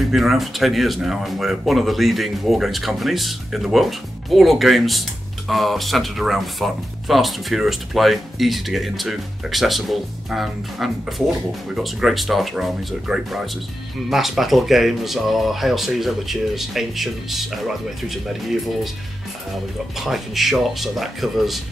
We've been around for 10 years now and we're one of the leading war games companies in the world. Warlord games are centred around fun. Fast and furious to play, easy to get into, accessible and, and affordable. We've got some great starter armies at great prices. Mass battle games are Hail Caesar, which is ancients uh, right the way through to medievals. Uh, we've got Pike and Shotte, so that covers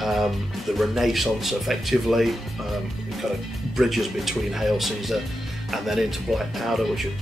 um, the Renaissance effectively. Um, kind of bridges between Hail Caesar and then into Black Powder, which um,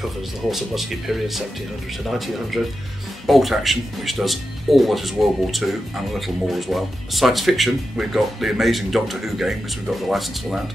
covers the horse and musket period 1700 to 1900. Bolt action, which does all that is World War II and a little more as well. Science fiction, we've got the amazing Doctor Who game because we've got the license for that.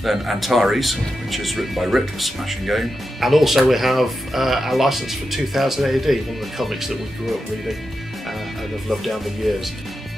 Then Antares, which is written by Rick, a smashing game. And also we have uh, our license for 2000 AD, one of the comics that we grew up reading uh, and have loved down the years.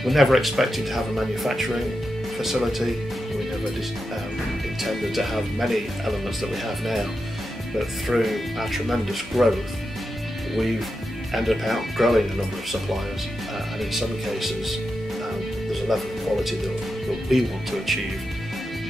We're never expecting to have a manufacturing facility. We never um, intended to have many elements that we have now. But through our tremendous growth, we've ended up outgrowing a number of suppliers, uh, and in some cases, um, there's a level of quality that, that we want to achieve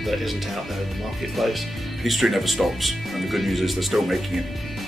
that isn't out there in the marketplace. History never stops, and the good news is they're still making it.